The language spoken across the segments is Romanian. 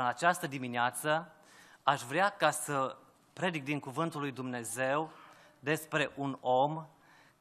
În această dimineață aș vrea ca să predic din Cuvântul lui Dumnezeu despre un om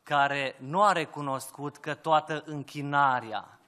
care nu a recunoscut că toată închinarea,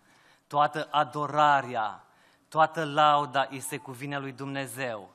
toată adorarea, toată lauda îi se cuvine lui Dumnezeu.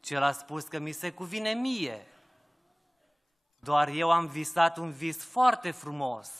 ci el a spus că mi se cuvine mie. Doar eu am visat un vis foarte frumos.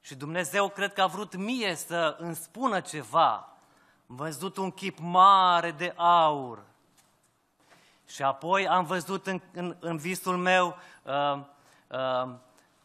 Și Dumnezeu cred că a vrut mie să îmi spună ceva. Am văzut un chip mare de aur. Și apoi am văzut în, în, în visul meu uh, uh,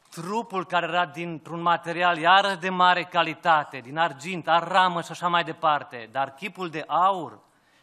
trupul care era dintr-un material iară de mare calitate, din argint, aramă și așa mai departe, dar chipul de aur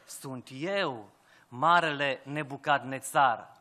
sunt eu, marele Nebucadnețar.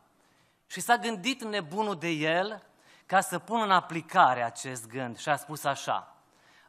Și s-a gândit nebunul de el ca să pună în aplicare acest gând și a spus așa,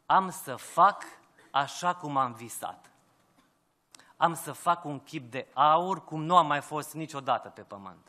am să fac așa cum am visat. Am să fac un chip de aur cum nu a mai fost niciodată pe pământ.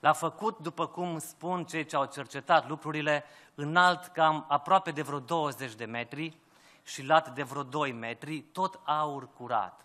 L-a făcut, după cum spun cei ce au cercetat lucrurile, înalt cam aproape de vreo 20 de metri și lat de vreo 2 metri, tot aur curat.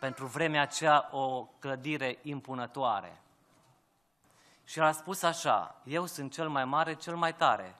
Pentru vremea aceea o clădire impunătoare. Și a spus așa, eu sunt cel mai mare, cel mai tare.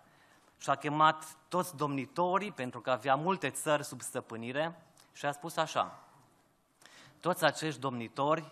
Și a chemat toți domnitorii, pentru că avea multe țări sub stăpânire, și a spus așa, toți acești domnitori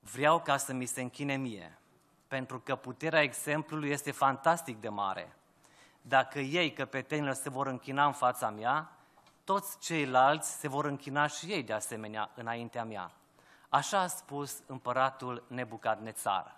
vreau ca să mi se închine mie pentru că puterea exemplului este fantastic de mare. Dacă ei, căpetenilor, se vor închina în fața mea, toți ceilalți se vor închina și ei de asemenea înaintea mea. Așa a spus împăratul Nebucadnețar.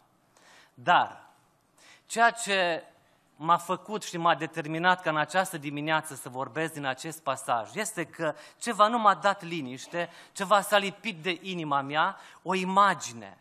Dar ceea ce m-a făcut și m-a determinat ca în această dimineață să vorbesc din acest pasaj este că ceva nu m-a dat liniște, ceva s-a lipit de inima mea, o imagine,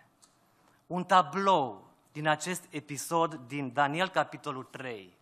un tablou, din acest episod din Daniel, capitolul 3.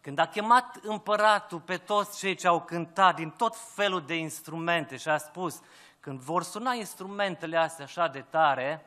Când a chemat împăratul pe toți cei ce au cântat din tot felul de instrumente și a spus, când vor suna instrumentele astea așa de tare,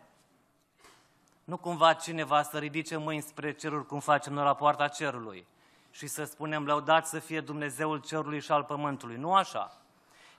nu cumva cineva să ridice mâini spre ceruri cum facem noi la poarta cerului și să spunem lăudat să fie Dumnezeul cerului și al pământului. Nu așa,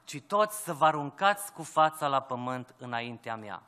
ci toți să vă aruncați cu fața la pământ înaintea mea.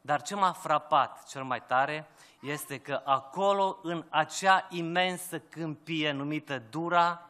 Dar ce m-a frapat cel mai tare este că acolo, în acea imensă câmpie numită Dura,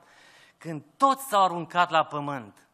când toți s-au aruncat la pământ,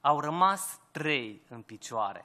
au rămas trei în picioare.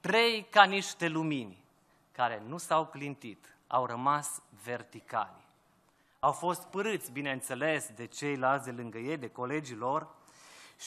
Trei ca niște lumini care nu s-au clintit, au rămas verticali. Au fost părâți, bineînțeles, de ceilalți de lângă ei, de colegii lor,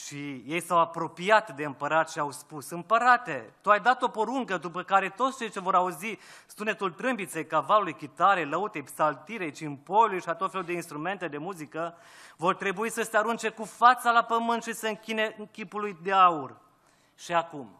și ei s-au apropiat de împărat și au spus, împărate, tu ai dat o poruncă după care toți cei ce vor auzi sunetul trâmbiței, cavalului, chitare, lăutei, psaltirei, cimpolii și a tot felul de instrumente de muzică, vor trebui să se arunce cu fața la pământ și să închine în chipului de aur. Și acum,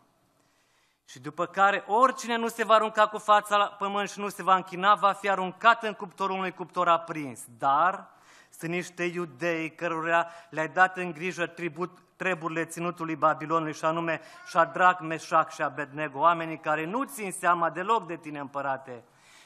și după care oricine nu se va arunca cu fața la pământ și nu se va închina, va fi aruncat în cuptorul unui cuptor aprins. Dar sunt niște iudei cărora le-ai dat în grijă tribut, treburile ținutului Babilonului, și anume Shadrach, Meșac și Abednego, oamenii care nu țin seama deloc de tine, împărate.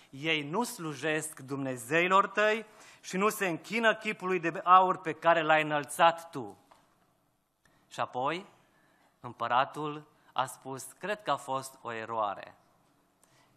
Ei nu slujesc Dumnezeilor tăi și nu se închină chipului de aur pe care l-ai înălțat tu. Și apoi, împăratul a spus, cred că a fost o eroare.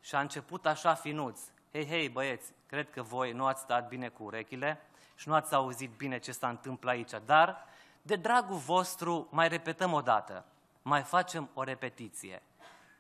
Și a început așa finuț, hei, hei, băieți, cred că voi nu ați stat bine cu urechile, și nu ați auzit bine ce s-a întâmplat aici, dar de dragul vostru mai repetăm o dată, mai facem o repetiție.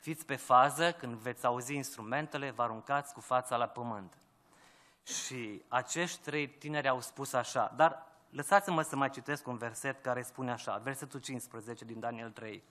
Fiți pe fază, când veți auzi instrumentele, vă aruncați cu fața la pământ. Și acești trei tineri au spus așa, dar lăsați-mă să mai citesc un verset care spune așa, versetul 15 din Daniel 3.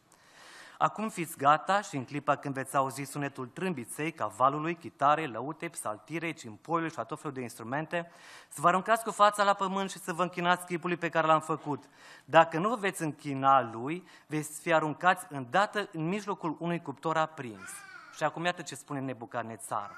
Acum fiți gata și în clipa când veți auzi sunetul trâmbiței, cavalului, chitarei, lăutei, psaltirei, cimpoiului și a tot felul de instrumente, să vă aruncați cu fața la pământ și să vă închinați chipului pe care l-am făcut. Dacă nu vă veți închina lui, veți fi aruncați îndată în mijlocul unui cuptor aprins. Și acum iată ce spune Nebucanețar.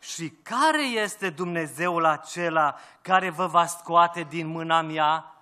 Și care este Dumnezeul acela care vă va scoate din mâna mea?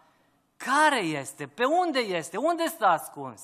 Care este? Pe unde este? Unde stă ascuns?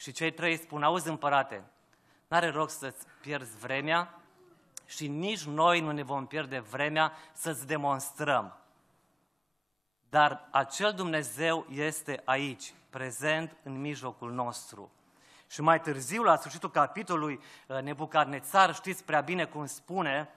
Și cei trei spun, auzi împărate, n-are rog să-ți pierzi vremea și nici noi nu ne vom pierde vremea să-ți demonstrăm. Dar acel Dumnezeu este aici, prezent în mijlocul nostru. Și mai târziu, la sfârșitul capitolului, uh, Nebucarnețar, știți prea bine cum spune,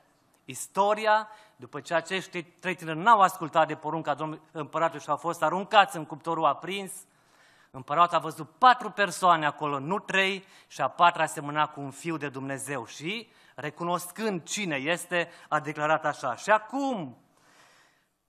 istoria, după ce acești trei tineri n-au ascultat de porunca Domnului Împăratului și au fost aruncați în cuptorul aprins, Împăratul a văzut patru persoane acolo, nu trei, și a patra semăna cu un fiu de Dumnezeu și, recunoscând cine este, a declarat așa. Și acum,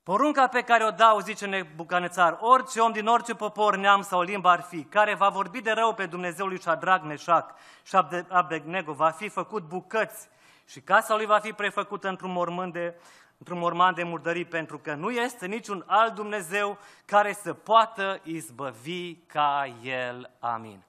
porunca pe care o dau, zice Nebucanețar, orice om din orice popor, neam sau limbă ar fi, care va vorbi de rău pe Dumnezeul lui Shadrach, Meșac și Abednego, va fi făcut bucăți și casa lui va fi prefăcută într-un mormânt de într-un morman de murdării, pentru că nu este niciun alt Dumnezeu care să poată izbăvi ca El. Amin.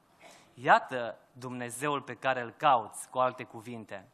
Iată Dumnezeul pe care îl cauți, cu alte cuvinte.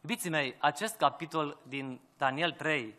Iubiții mei, acest capitol din Daniel 3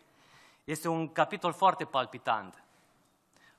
este un capitol foarte palpitant.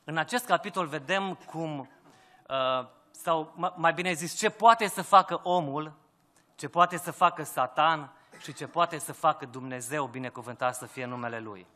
În acest capitol vedem cum, uh, sau mai bine zis, ce poate să facă omul, ce poate să facă Satan și ce poate să facă Dumnezeu, binecuvântat să fie numele Lui.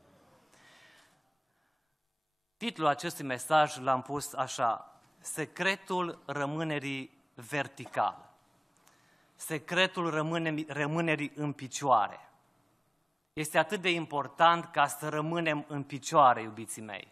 Titlul acestui mesaj l-am pus așa, Secretul rămânerii vertical. Secretul rămâne, rămânerii în picioare. Este atât de important ca să rămânem în picioare, iubiții mei.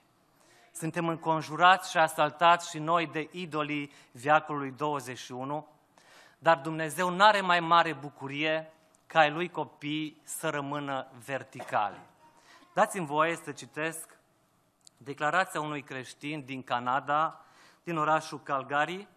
Suntem înconjurați și asaltați și noi de idolii viacului 21, dar Dumnezeu nu are mai mare bucurie ca ai lui copii să rămână verticali. Dați-mi voie să citesc declarația unui creștin din Canada, din orașul Calgary.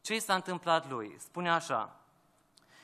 Ce i s-a întâmplat lui? Spune așa,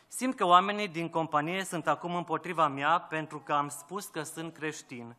Simt că oamenii din companie sunt acum împotriva mea pentru că am spus că sunt creștin.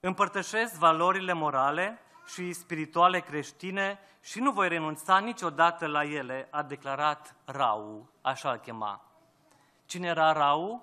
Împărtășesc valorile morale și spirituale creștine și nu voi renunța niciodată la ele, a declarat Rau, așa îl chema. Cine era Rau?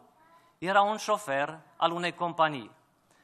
Era un șofer al unei companii.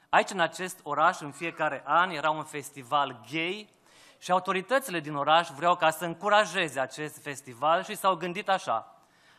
Aici, în acest oraș, în fiecare an, era un festival gay și autoritățile din oraș vreau ca să încurajeze acest festival și s-au gândit așa,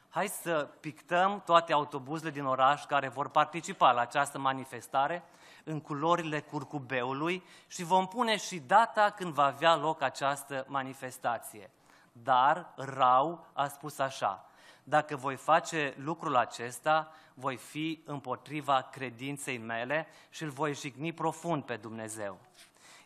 hai să pictăm toate autobuzele din oraș care vor participa la această manifestare în culorile curcubeului și vom pune și data când va avea loc această manifestație. Dar Rau a spus așa, dacă voi face lucrul acesta, voi fi împotriva credinței mele și îl voi jigni profund pe Dumnezeu.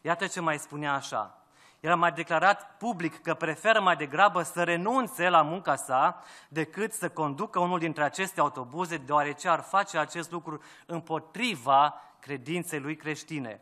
Iată ce mai spunea așa. El a mai declarat public că preferă mai degrabă să renunțe la munca sa decât să conducă unul dintre aceste autobuze, deoarece ar face acest lucru împotriva credinței lui creștine.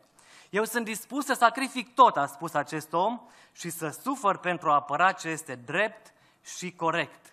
Eu sunt dispus să sacrific tot, a spus acest om, și să sufăr pentru a apăra ce este drept și corect.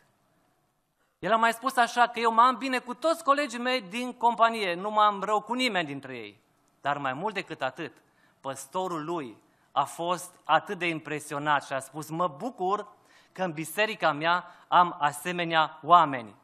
El a mai spus așa că eu m-am bine cu toți colegii mei din companie, nu m-am rău cu nimeni dintre ei. Dar mai mult decât atât, păstorul lui a fost atât de impresionat și a spus, mă bucur că în biserica mea am asemenea oameni.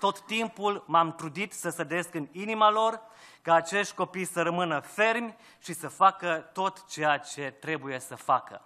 Tot timpul m-am trudit să sădesc în inima lor ca acești copii să rămână fermi și să facă tot ceea ce trebuie să facă.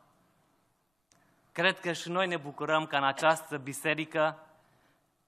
Cred că și noi ne bucurăm că în această biserică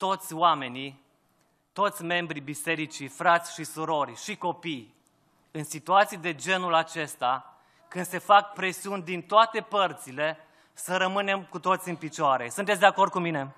toți oamenii, toți membrii bisericii, frați și surori și copii, în situații de genul acesta, când se fac presiuni din toate părțile, să rămânem cu toți în picioare. Sunteți de acord cu mine?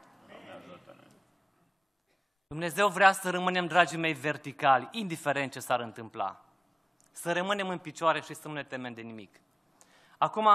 Dumnezeu vrea să rămânem, dragii mei, verticali, indiferent ce s-ar întâmpla. Să rămânem în picioare și să nu ne temem de nimic. Acum,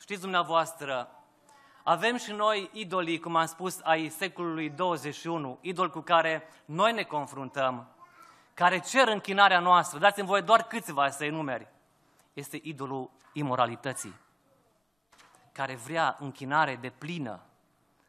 știți dumneavoastră, avem și noi idolii, cum am spus, ai secolului 21, idol cu care noi ne confruntăm, care cer închinarea noastră. Dați-mi voie doar câțiva să enumeri. Este idolul imoralității, care vrea închinare de plină,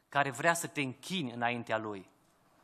care vrea să te închini înaintea lui.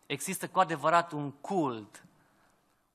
Există cu adevărat un cult,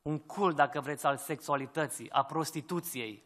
un cult, dacă vreți, al sexualității, a prostituției.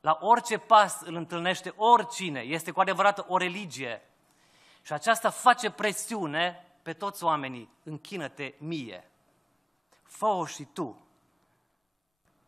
La orice pas îl întâlnește oricine. Este cu adevărat o religie și aceasta face presiune pe toți oamenii. Închină-te mie. Fă-o și tu.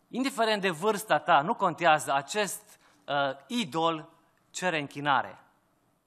Indiferent de vârsta ta, nu contează, acest uh, idol cere închinare.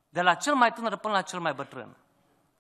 De la cel mai tânăr până la cel mai bătrân.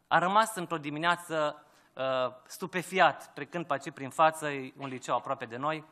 A rămas într-o dimineață uh, stupefiat, trecând pe aici prin față, un liceu aproape de noi,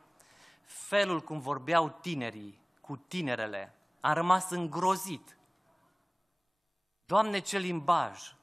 felul cum vorbeau tinerii cu tinerele. A rămas îngrozit Doamne, ce limbaj!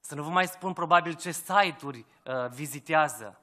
Să nu vă mai spun probabil ce site-uri uh, vizitează.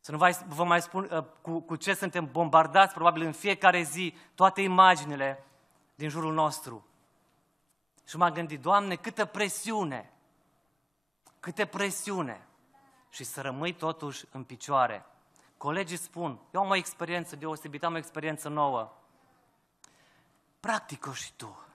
Să nu vă mai spun uh, cu, cu ce suntem bombardați probabil în fiecare zi, toate imaginile din jurul nostru. Și m-am gândit, Doamne, câtă presiune! Câte presiune! Și să rămâi totuși în picioare. Colegii spun, eu am o experiență deosebită, am o experiență nouă. Practică și tu.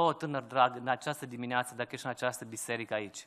O, tânăr drag, în această dimineață, dacă ești în această biserică aici,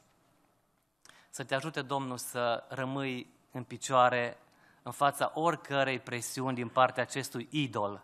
să te ajute Domnul să rămâi în picioare în fața oricărei presiuni din partea acestui idol.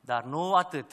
Dar nu atât.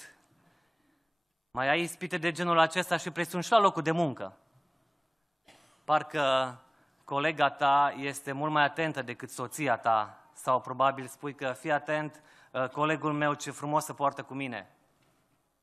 Mai ai ispite de genul acesta și presiuni și la locul de muncă. Parcă colega ta este mult mai atentă decât soția ta sau probabil spui că fii atent, uh, colegul meu ce frumos se poartă cu mine.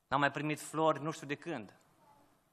N-am mai primit flori nu știu de când.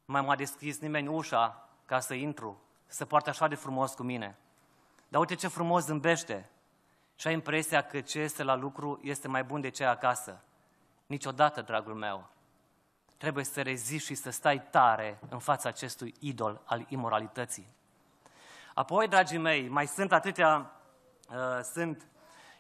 Nu mai m-a deschis nimeni ușa ca să intru, să poartă așa de frumos cu mine. Dar uite ce frumos zâmbește. Și ai impresia că ce este la lucru este mai bun de ce acasă. Niciodată, dragul meu. Trebuie să reziști și să stai tare în fața acestui idol al imoralității. Apoi, dragii mei, mai sunt atâtea, uh, sunt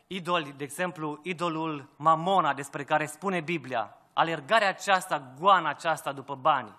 idoli, de exemplu, idolul Mamona, despre care spune Biblia, alergarea aceasta, goana aceasta după bani.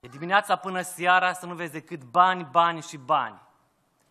E dimineața până seara să nu vezi decât bani, bani și bani.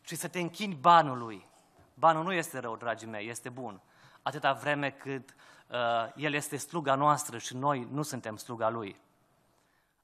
Și să te închini banului. Banul nu este rău, dragii mei, este bun. Atâta vreme cât uh, el este sluga noastră și noi nu suntem sluga lui.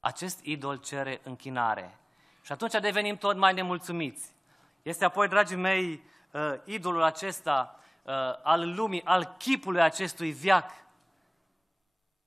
Acest idol cere închinare. Și atunci devenim tot mai nemulțumiți. Este apoi, dragii mei, uh, idolul acesta uh, al lumii, al chipului acestui viac,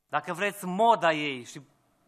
dacă vreți, moda ei, și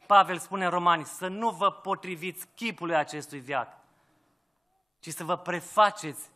Pavel spune în Romani, să nu vă potriviți chipului acestui viac, ci să vă prefaceți.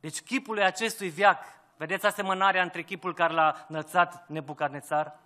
Deci chipului acestui viac, vedeți asemănarea între chipul care l-a înălțat Nebucadnețar?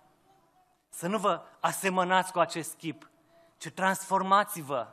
Să nu vă asemănați cu acest chip, ci transformați-vă,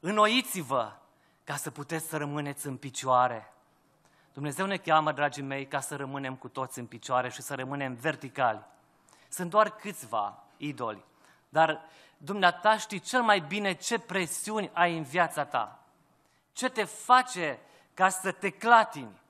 înnoiți-vă, ca să puteți să rămâneți în picioare. Dumnezeu ne cheamă, dragii mei, ca să rămânem cu toți în picioare și să rămânem verticali. Sunt doar câțiva idoli. Dar dumneata știi cel mai bine ce presiuni ai în viața ta. Ce te face ca să te clatini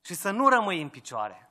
și să nu rămâi în picioare.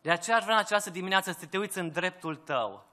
De aceea aș vrea în această dimineață să te uiți în dreptul tău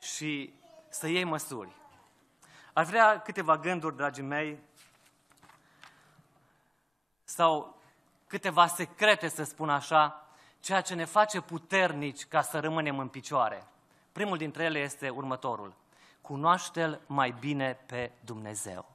și să iei măsuri. Aș vrea câteva gânduri, dragii mei, sau câteva secrete, să spun așa, ceea ce ne face puternici ca să rămânem în picioare. Primul dintre ele este următorul. Cunoaște-L mai bine pe Dumnezeu.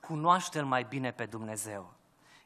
Cunoaște-L mai bine pe Dumnezeu.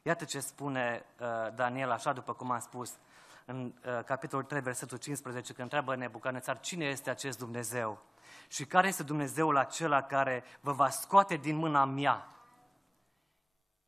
Iată ce spune uh, Daniel, așa după cum am spus, în uh, capitolul 3, versetul 15, când întreabă Nebucanețar, cine este acest Dumnezeu? Și care este Dumnezeul acela care vă va scoate din mâna mea?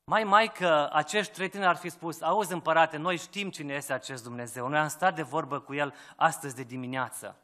Mai mai că acești trei tineri ar fi spus, auzi împărate, noi știm cine este acest Dumnezeu, noi am stat de vorbă cu El astăzi de dimineață.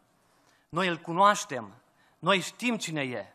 Noi îl cunoaștem, noi știm cine e,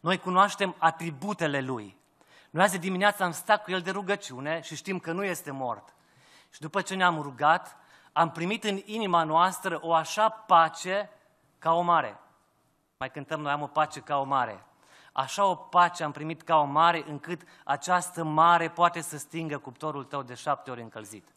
noi cunoaștem atributele Lui. Noi azi de dimineață am stat cu El de rugăciune și știm că nu este mort. Și după ce ne-am rugat, am primit în inima noastră o așa pace ca o mare. Mai cântăm noi, am o pace ca o mare. Așa o pace am primit ca o mare, încât această mare poate să stingă cuptorul tău de șapte ori încălzit.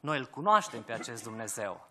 Noi îl cunoaștem pe acest Dumnezeu.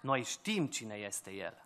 Noi știm cine este El.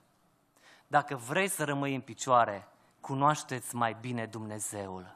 Dacă vrei să rămâi în picioare, cunoașteți mai bine Dumnezeul.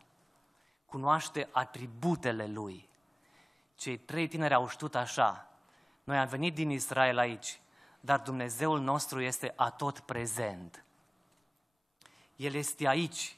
Cunoaște atributele Lui. Cei trei tineri au știut așa. Noi am venit din Israel aici, dar Dumnezeul nostru este atot prezent. El este aici,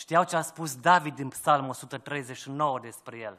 Știau ce a spus David din Psalmul 139 despre el.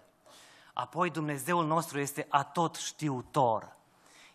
Apoi Dumnezeul nostru este atot știutor.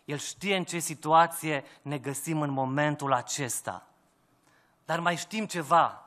El știe în ce situație ne găsim în momentul acesta. Dar mai știm ceva.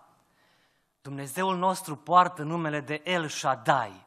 Dumnezeul nostru poartă numele de El Shaddai,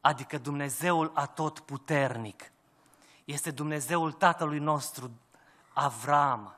adică Dumnezeul atot puternic. Este Dumnezeul tatălui nostru, Avram.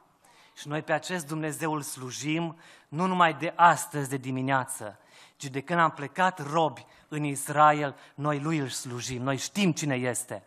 Și noi pe acest Dumnezeu îl slujim nu numai de astăzi, de dimineață, ci de când am plecat robi în Israel, noi lui îl slujim, noi știm cine este.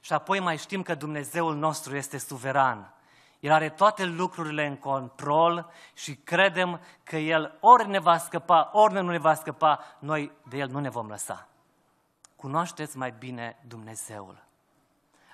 Și apoi mai știm că Dumnezeul nostru este suveran. El are toate lucrurile în control și credem că El ori ne va scăpa, ori nu ne va scăpa, noi de El nu ne vom lăsa. Cunoașteți mai bine Dumnezeul.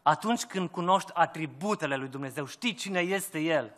Atunci când cunoști atributele lui Dumnezeu, știi cine este El,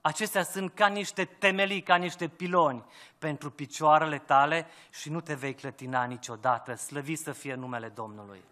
acestea sunt ca niște temelii, ca niște piloni pentru picioarele tale și nu te vei clătina niciodată. Slăvi să fie numele Domnului.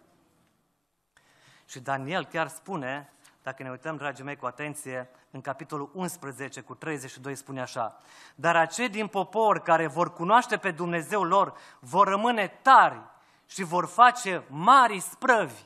Și Daniel chiar spune, dacă ne uităm, dragii mei, cu atenție, în capitolul 11 cu 32 spune așa, Dar acei din popor care vor cunoaște pe Dumnezeu lor vor rămâne tari și vor face mari sprăvi.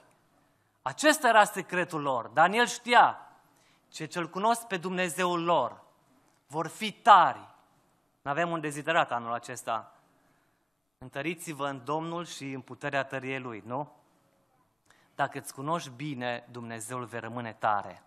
Acesta era secretul lor. Daniel știa ce cel cunosc pe Dumnezeul lor vor fi tari. Nu avem un deziderat anul acesta. Întăriți-vă în Domnul și în puterea tăriei Lui, nu? Dacă îți cunoști bine, Dumnezeul vei rămâne tare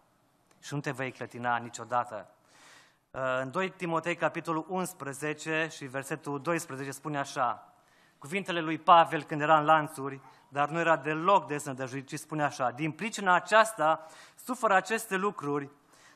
și nu te vei clătina niciodată. Uh, în 2 Timotei, capitolul 11 și versetul 12 spune așa, cuvintele lui Pavel când era în lanțuri, dar nu era deloc desnădăjuit, ci spune așa, din pricina aceasta suferă aceste lucruri,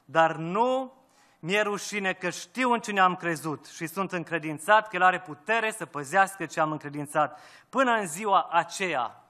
dar nu mi-e rușine că știu în cine am crezut și sunt încredințat că El are putere să păzească ce am încredințat până în ziua aceea.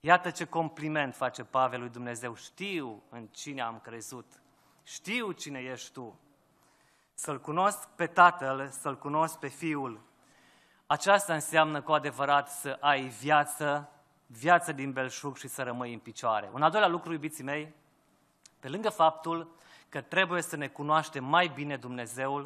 Iată ce compliment face Pavel lui Dumnezeu. Știu în cine am crezut. Știu cine ești tu. Să-L cunosc pe Tatăl, să-L cunosc pe Fiul. Aceasta înseamnă cu adevărat să ai viață, viață din belșug și să rămâi în picioare. Un al doilea lucru, iubiții mei, pe lângă faptul că trebuie să ne cunoaștem mai bine Dumnezeul,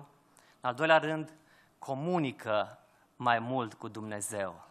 în al doilea rând, comunică mai mult cu Dumnezeu.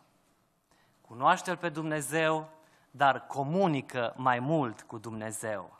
Cunoaște-L pe Dumnezeu, dar comunică mai mult cu Dumnezeu.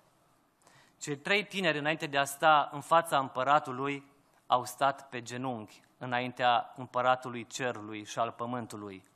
Cei trei tineri, înainte de a sta în fața împăratului, au stat pe genunchi înaintea împăratului cerului și al pământului.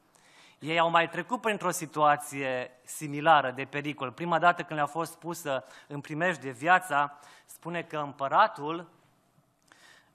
Ei au mai trecut printr-o situație similară de pericol. Prima dată când le-a fost pusă în de viața, spune că împăratul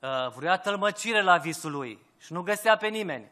uh, vrea tălmăcire la visul lui și nu găsea pe nimeni.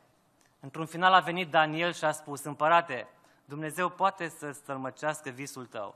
Într-un final a venit Daniel și a spus, împărate, Dumnezeu poate să stălmăcească visul tău.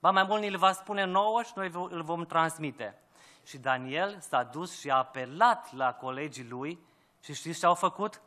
Ba mai mult îl va spune nouă și noi îl vom transmite. Și Daniel s-a dus și a apelat la colegii lui și știți ce au făcut?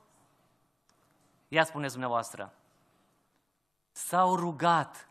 Ia spuneți dumneavoastră. S-au rugat,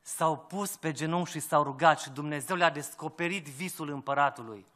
s-au pus pe genunchi și s-au rugat și Dumnezeu le-a descoperit visul împăratului.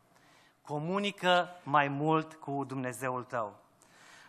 Comunică mai mult cu Dumnezeul tău.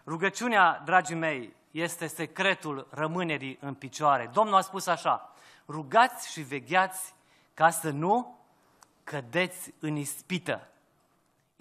Rugăciunea, dragii mei, este secretul rămânerii în picioare. Domnul a spus așa, rugați și vegheați ca să nu cădeți în ispită.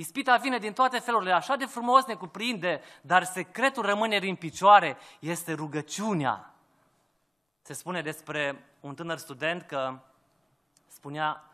Ispita vine din toate felurile, așa de frumos ne cuprinde, dar secretul rămânerii în picioare este rugăciunea. Se spune despre un tânăr student că spunea,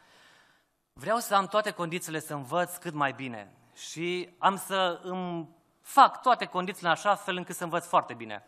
vreau să am toate condițiile să învăț cât mai bine și am să îmi fac toate condițiile în așa fel încât să învăț foarte bine.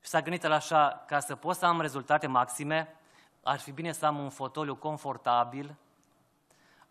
Și s-a gândit el așa, ca să pot să am rezultate maxime, ar fi bine să am un fotoliu confortabil,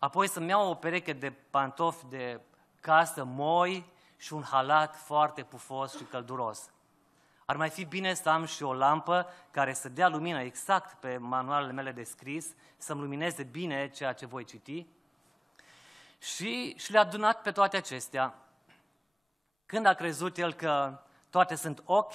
apoi să-mi iau o pereche de pantofi de casă moi și un halat foarte pufos și călduros. Ar mai fi bine să am și o lampă care să dea lumină exact pe manualele mele de scris, să-mi lumineze bine ceea ce voi citi. Și, și le-a adunat pe toate acestea. Când a crezut el că toate sunt ok,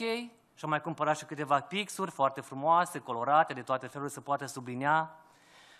și-a mai cumpărat și câteva pixuri foarte frumoase, colorate, de toate felurile să poată sublinea,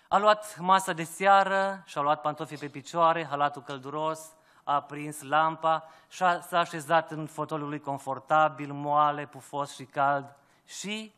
a luat masa de seară și a luat pantofii pe picioare, halatul călduros, a aprins lampa și a, s-a așezat în fotoliul lui confortabil, moale, pufos și cald și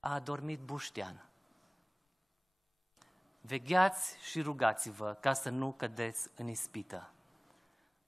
a adormit buștean. Vegheați și rugați-vă ca să nu cădeți în ispită.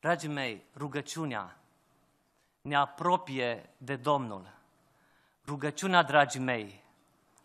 Dragii mei, rugăciunea ne apropie de Domnul. Rugăciunea, dragii mei,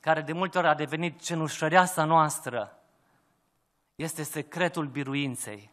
care de multe ori a devenit cenușăreasa noastră, este secretul biruinței.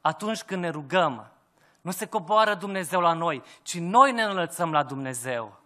Atunci când ne rugăm, nu se coboară Dumnezeu la noi, ci noi ne înălțăm la Dumnezeu.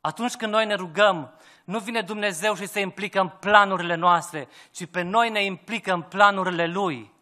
Atunci când noi ne rugăm, nu vine Dumnezeu și se implică în planurile noastre, ci pe noi ne implică în planurile Lui.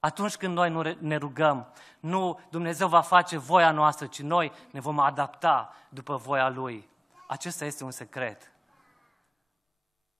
Atunci când noi ne rugăm, nu Dumnezeu va face voia noastră, ci noi ne vom adapta după voia Lui. Acesta este un secret.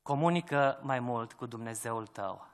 Comunică mai mult cu Dumnezeul tău.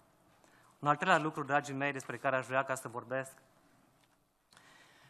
Un al treilea lucru, dragii mei, despre care aș vrea ca să vorbesc,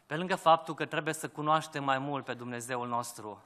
pe lângă faptul că trebuie să cunoaștem mai mult pe Dumnezeul nostru,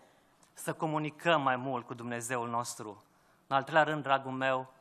să comunicăm mai mult cu Dumnezeul nostru, în al treilea rând, dragul meu,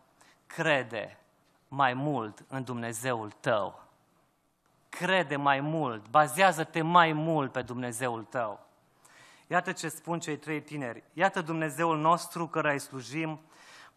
crede mai mult în Dumnezeul tău. Crede mai mult, bazează-te mai mult pe Dumnezeul tău. Iată ce spun cei trei tineri. Iată Dumnezeul nostru care îi slujim,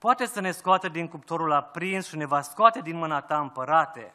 poate să ne scoată din cuptorul aprins și ne va scoate din mâna ta împărate.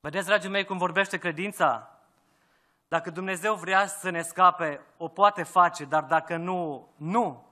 Vedeți, dragii mei, cum vorbește credința? Dacă Dumnezeu vrea să ne scape, o poate face, dar dacă nu, nu.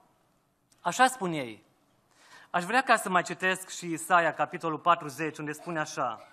Așa spun ei. Aș vrea ca să mai citesc și Isaia, capitolul 40, unde spune așa,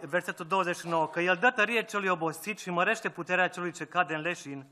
versetul 29, că El dă tărie celui obosit și mărește puterea celui ce cade în leșin.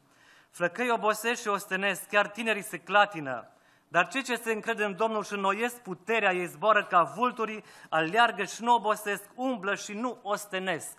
Flăcăi obosesc și ostenesc, chiar tinerii se clatină. Dar cei ce se încred în Domnul și înnoiesc puterea, ei zboară ca vulturii, aleargă și nu obosesc, umblă și nu ostenesc.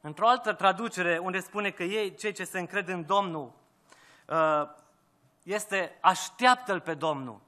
Într-o altă traducere, unde spune că ei, cei ce se încred în Domnul, uh, este așteaptă-L pe Domnul.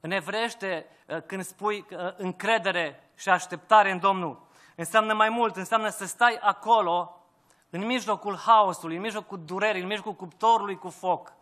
În evreiește, uh, când spui uh, încredere și așteptare în Domnul, înseamnă mai mult, înseamnă să stai acolo, în mijlocul haosului, în mijlocul durerii, în mijlocul cuptorului cu foc.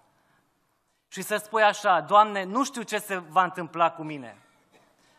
Și să spui așa, Doamne, nu știu ce se va întâmpla cu mine.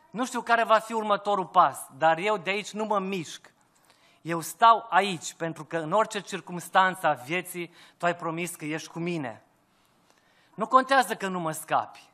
Nu știu care va fi următorul pas, dar eu de aici nu mă mișc. Eu stau aici pentru că în orice circunstanță a vieții tu ai promis că ești cu mine. Nu contează că nu mă scapi.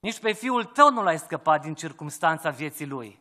Nici pe fiul tău nu l-ai scăpat din circunstanța vieții lui.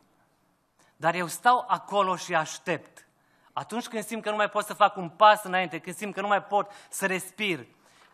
Dar eu stau acolo și aștept. Atunci când simt că nu mai pot să fac un pas înainte, când simt că nu mai pot să respir,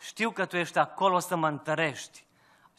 știu că tu ești acolo să mă întărești.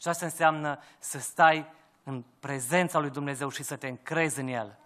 Și asta înseamnă să stai în prezența lui Dumnezeu și să te încrezi în El.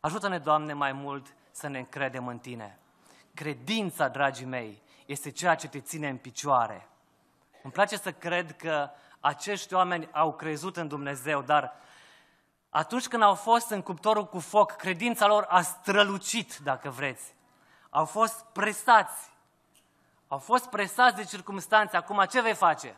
Ajută-ne, Doamne, mai mult să ne încredem în Tine. Credința, dragii mei, este ceea ce te ține în picioare. Îmi place să cred că acești oameni au crezut în Dumnezeu, dar atunci când au fost în cuptorul cu foc, credința lor a strălucit, dacă vreți. Au fost presați. Au fost presați de circumstanțe. Acum ce vei face?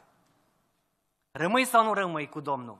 Rămâi sau nu rămâi cu Domnul?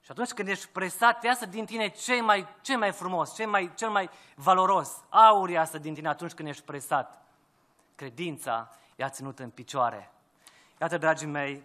Și atunci când ești presat, iasă din tine ce mai, ce mai frumos, ce mai, cel mai valoros. Aur iasă din tine atunci când ești presat. Credința i-a ținut în picioare. Iată, dragii mei,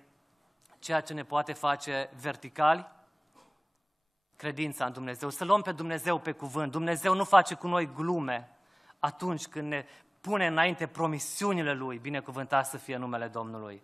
ceea ce ne poate face verticali, credința în Dumnezeu, să luăm pe Dumnezeu pe cuvânt. Dumnezeu nu face cu noi glume atunci când ne pune înainte promisiunile Lui, binecuvântat să fie numele Domnului.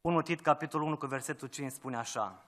1 Tit, capitolul 1, cu versetul 5, spune așa.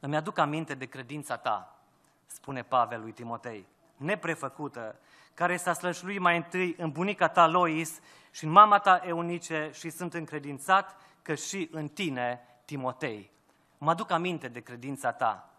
Îmi aduc aminte de credința ta, spune Pavel lui Timotei, neprefăcută, care s-a slășluit mai întâi în bunica ta Lois și în mama ta Eunice și sunt încredințat că și în tine, Timotei. Mă aduc aminte de credința ta.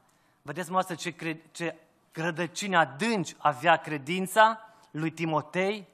Vedeți, mă ce, cre- ce rădăcini adânci avea credința lui Timotei?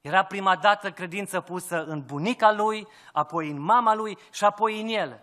Era prima dată credință pusă în bunica lui, apoi în mama lui și apoi în el.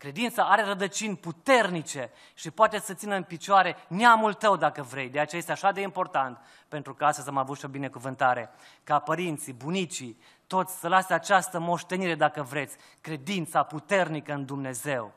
Credința are rădăcini puternice și poate să țină în picioare neamul tău dacă vrei. De aceea este așa de important, pentru că astăzi am avut și o binecuvântare, ca părinții, bunicii, toți să lase această moștenire dacă vreți, credința puternică în Dumnezeu.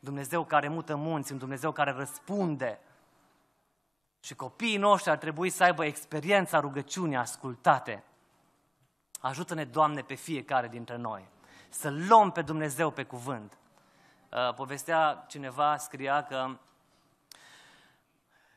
Dumnezeu care mută munți, un Dumnezeu care răspunde. Și copiii noștri ar trebui să aibă experiența rugăciunii ascultate. Ajută-ne, Doamne, pe fiecare dintre noi să luăm pe Dumnezeu pe cuvânt Uh, povestea cineva, scria că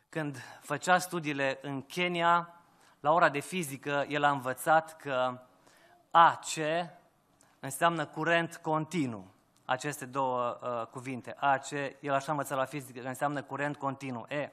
când făcea studiile în Kenya, la ora de fizică, el a învățat că AC înseamnă curent continuu. Aceste două uh, cuvinte. AC, el așa a învățat la fizică, că înseamnă curent continuu. E,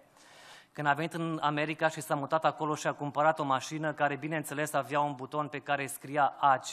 când a venit în America și s-a mutat acolo și a cumpărat o mașină care, bineînțeles, avea un buton pe care scria AC.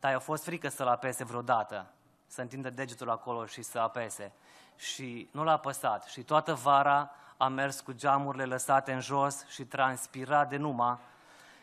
Dar i-a fost frică să-l apese vreodată să întindă degetul acolo și să apese. Și nu l-a apăsat. Și toată vara a mers cu geamurile lăsate în jos și transpira de numai.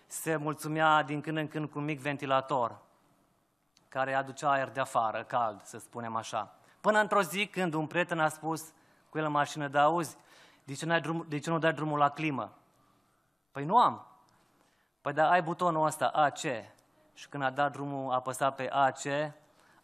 Se mulțumea din când în când cu un mic ventilator care aducea aer de afară, cald, să spunem așa. Până într-o zi când un prieten a spus cu el în mașină, da auzi, de ce, drum, de ce nu dai drumul la climă? Păi nu am. Păi da, ai butonul ăsta, AC. Și când a dat drumul, a apăsat pe AC,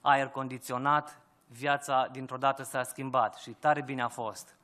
aer condiționat, viața dintr-o dată s-a schimbat și tare bine a fost.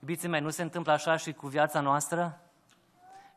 Iubiții mei, nu se întâmplă așa și cu viața noastră?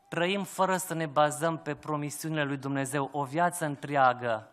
Trăim fără să ne bazăm pe promisiunile lui Dumnezeu o viață întreagă,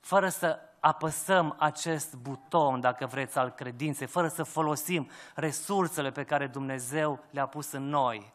fără să apăsăm acest buton, dacă vreți, al credinței, fără să folosim resursele pe care Dumnezeu le-a pus în noi.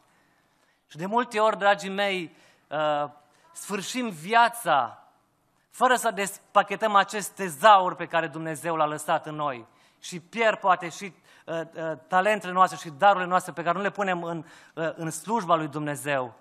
Și de multe ori, dragii mei, uh, sfârșim viața fără să despachetăm acest tezaur pe care Dumnezeu l-a lăsat în noi și pierd poate și uh, uh, talentele noastre și darurile noastre pe care nu le punem în, în slujba lui Dumnezeu,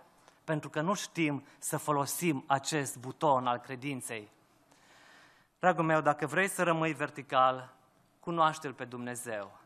pentru că nu știm să folosim acest buton al credinței. Dragul meu, dacă vrei să rămâi vertical, cunoaște-L pe Dumnezeu.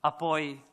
Apoi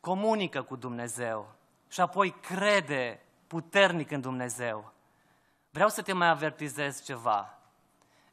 comunică cu Dumnezeu și apoi crede puternic în Dumnezeu. Vreau să te mai avertizez ceva.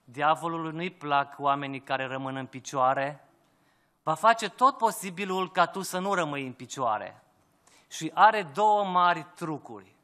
Diavolului nu-i plac oamenii care rămân în picioare, va face tot posibilul ca tu să nu rămâi în picioare. Și are două mari trucuri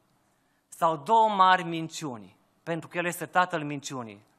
sau două mari minciuni, pentru că el este tatăl minciunii.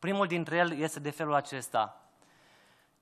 Primul dintre el este de felul acesta.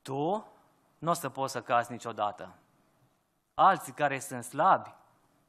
Tu nu o să poți să cazi niciodată. Alții care sunt slabi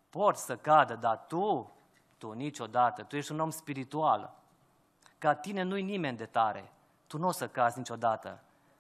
pot să cadă, dar tu, tu niciodată. Tu ești un om spiritual. Ca tine nu-i nimeni de tare. Tu nu o să cazi niciodată.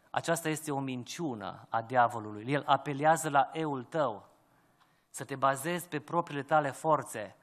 Aceasta este o minciună a diavolului. El apelează la eul tău. Să te bazezi pe propriile tale forțe.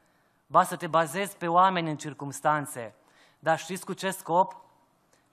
Ba să te bazezi pe oameni în circumstanțe. Dar știți cu ce scop?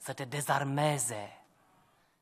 Să te dezarmeze,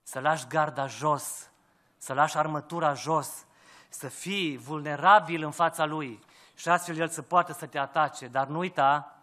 să lași garda jos, să lași armătura jos, să fii vulnerabil în fața lui și astfel el să poată să te atace. Dar nu uita,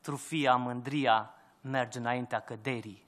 trufia, mândria merge înaintea căderii.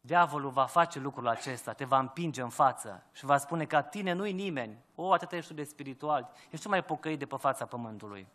Diavolul va face lucrul acesta, te va împinge în față și va spune că tine nu-i nimeni. O, atât ești tu de spiritual, ești tu mai pocăit de pe fața pământului.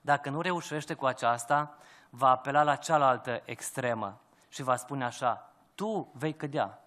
Dacă nu reușește cu aceasta, va apela la cealaltă extremă și va spune așa, tu vei cădea,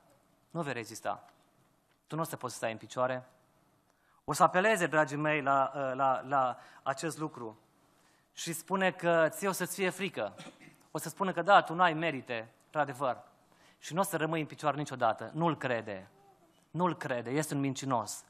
nu vei rezista. Tu nu o să poți stai în picioare. O să apeleze, dragii mei, la, la, la acest lucru și spune că ție o să-ți fie frică. O să spună că da, tu nu ai merite, într-adevăr. Și nu o să rămâi în picioare niciodată. Nu-l crede. Nu-l crede, este un mincinos.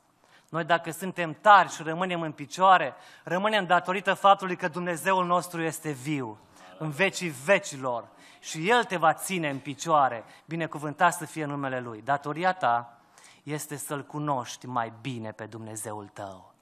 Noi dacă suntem tari și rămânem în picioare, rămânem datorită faptului că Dumnezeul nostru este viu în vecii vecilor și El te va ține în picioare, binecuvântat să fie numele Lui. Datoria ta este să-L cunoști mai bine pe Dumnezeul tău.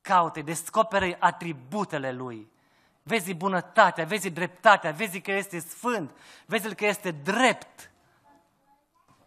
Caute, descopere atributele Lui. Vezi bunătatea, vezi dreptatea, vezi că este sfânt, vezi că este drept.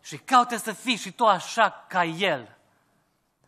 Și caute să fii și tu așa ca El.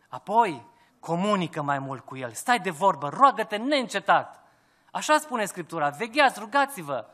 Apoi, comunică mai mult cu El, stai de vorbă, roagă-te neîncetat. Așa spune Scriptura, vegheați, rugați-vă,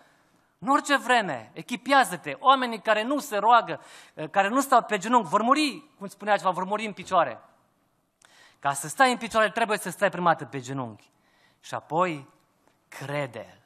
în orice vreme, echipează-te. Oamenii care nu se roagă, eh, care nu stau pe genunchi, vor muri, cum spunea ceva, vor muri în picioare. Ca să stai în picioare, trebuie să stai prima dată pe genunchi. Și apoi, crede-L.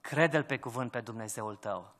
Crede-L pe cuvânt pe Dumnezeul tău.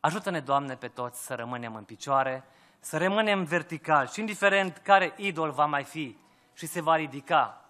Ajută-ne, Doamne, pe toți să rămânem în picioare, să rămânem vertical și indiferent care idol va mai fi și se va ridica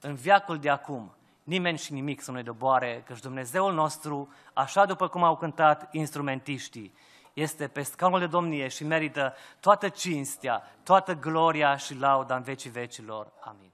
în viacul de acum, nimeni și nimic să nu-i doboare, căci Dumnezeul nostru, așa după cum au cântat instrumentiștii, este pe scaunul de domnie și merită toată cinstea, toată gloria și lauda în vecii vecilor. Amin.